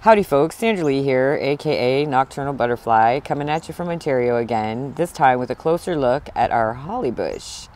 Howdy folks, Sandra Lee here, aka Nocturnal Butterfly, coming at you from Ontario again, this time with a closer look at our holly bush.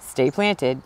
Stay planted.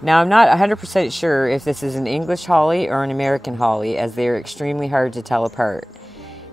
Now I'm not 100% sure if this is an English holly or an American holly as they are extremely hard to tell apart.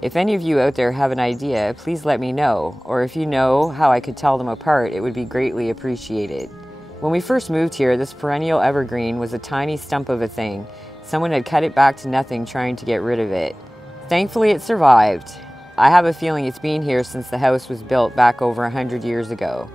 If any of you out there have an idea, please let me know, or if you know how I could tell them apart, it would be greatly appreciated. When we first moved here, this perennial evergreen was a tiny stump of a thing. Someone had cut it back to nothing trying to get rid of it. Thankfully, it survived. I have a feeling it's been here since the house was built back over 100 years ago.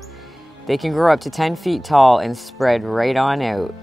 They can grow up to 10 feet tall and spread right on out.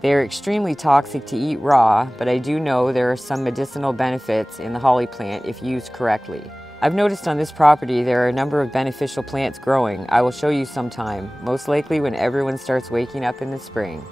They are extremely toxic to eat raw, but I do know there are some medicinal benefits in the holly plant if used correctly. I've noticed on this property there are a number of beneficial plants growing. I will show you sometime, most likely when everyone starts waking up in the spring.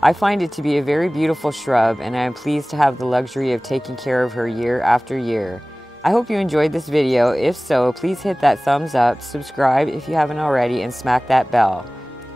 I find it to be a very beautiful shrub and I am pleased to have the luxury of taking care of her year after year. I hope you enjoyed this video. If so, please hit that thumbs up, subscribe if you haven't already, and smack that bell.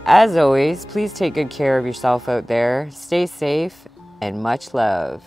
As always, please take good care of yourself out there. Stay safe and much love.